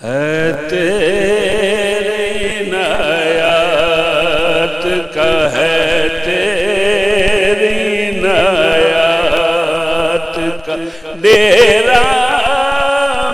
ہے نیات کا ہے تیری نیات کا ڈیرا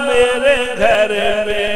میرے گھر میں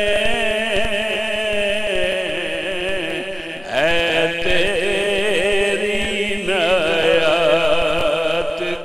ہے تیری نیات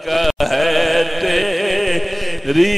کا ہے تیری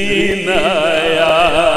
نیات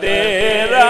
ڈیرا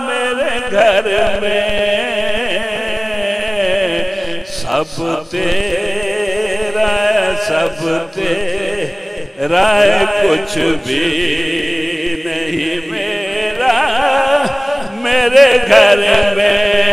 میرے گھر میں۔ سب تیرا ہے، سب تیرا ہے، کچھ بھی نہیں میرا۔ میرے گھر میں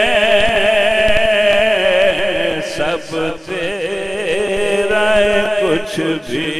سب تیرا ہے، کچھ بھی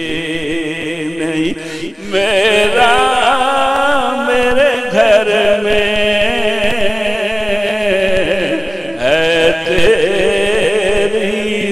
نہیں۔ میرا تیری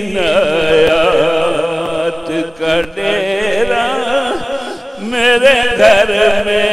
نیات کا ڈیرا میرے گھر میں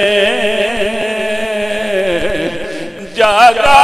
جاگا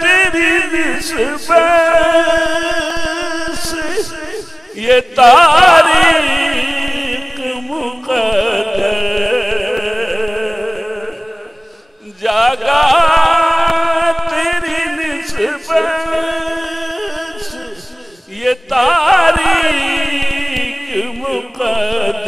تیری نسبت سے یہ تاریخ مقدر جاگا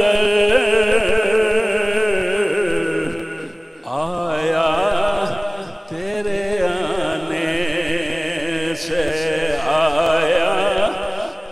مقدر آیا تیرے آنے سے آیا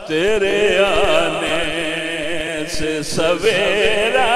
تیرے آنے سے سویرا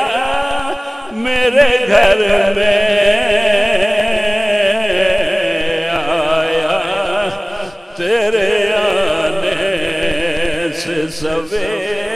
میرے گھر میں آیا تیرے آنے سے سویرا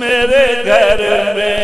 میرے گھر میں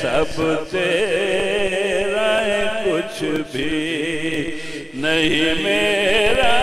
سب تیرا ہے کچھ بھی نہیں، میرا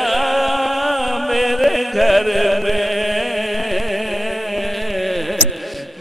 میرے گھر میں۔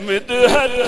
مدحت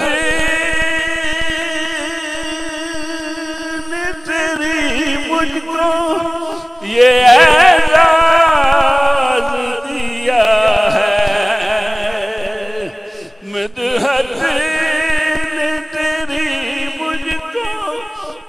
نے تیری مجھ کو یہ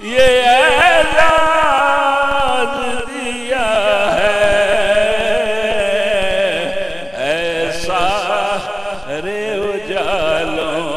یہ دیا ہے۔ ایسا رے اجالوں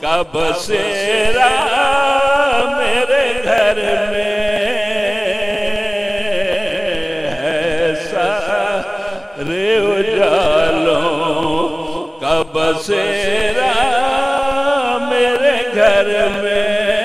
کا بسیرا میرے گھر میں۔ ایسا رے اجالوں کا بسیرا میرے گھر میں۔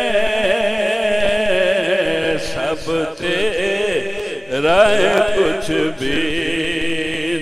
سب تیرا ہے کچھ بھی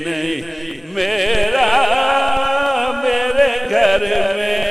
نہیں۔ میرا میرے گھر میں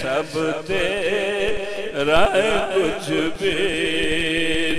سب تیرا کچھ بھی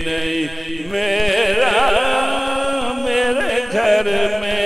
نہیں۔ میرا میرے گھر میں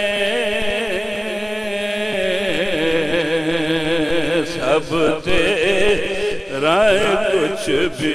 سب تیرا ہے کچھ بھی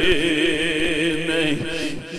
نہیں۔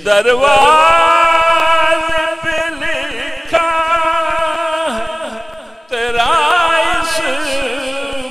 دروازے پہ لکھا تیرا اس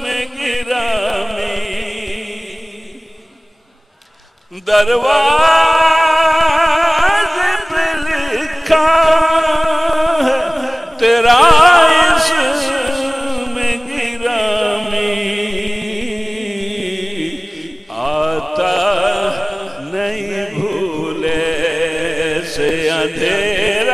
میں گرامی۔ دروازے پہ لکھا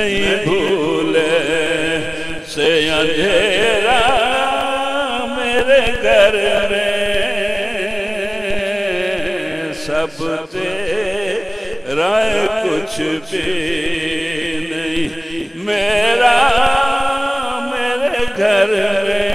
نہیں بھولے سے اندھیرا میرے گھر میں سب تیرا کچھ بھی نہیں، میرا میرے گھر میں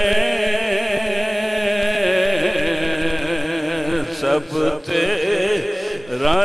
سب تیرا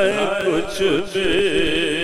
کچھ بھی نہیں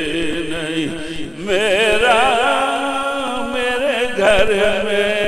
میرا میرے گھر میں۔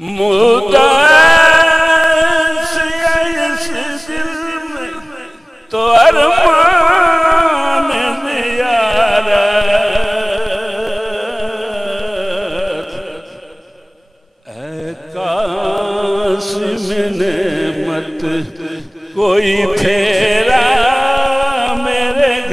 مدرس اس دل میں تو ارمان زیارت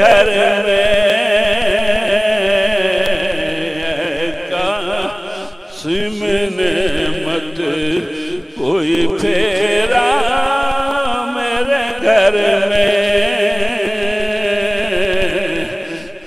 گھر میں اے قاسم نعمت کوئی پھیرا میرے گھر میں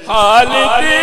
خالقی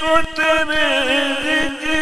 کو تیرے ذکر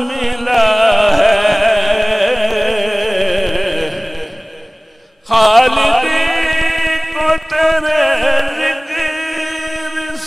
ملا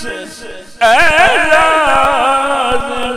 ذکر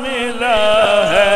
ملا ہے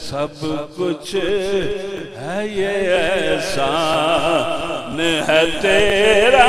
سب کچھ ہے یہ احسان ہے تیرا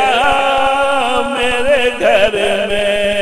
میرے گھر میں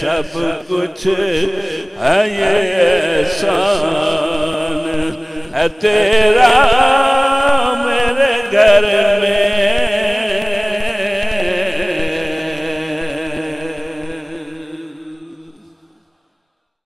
سب کچھ ہے یہ احسان ہے تیرا میرے گھر میں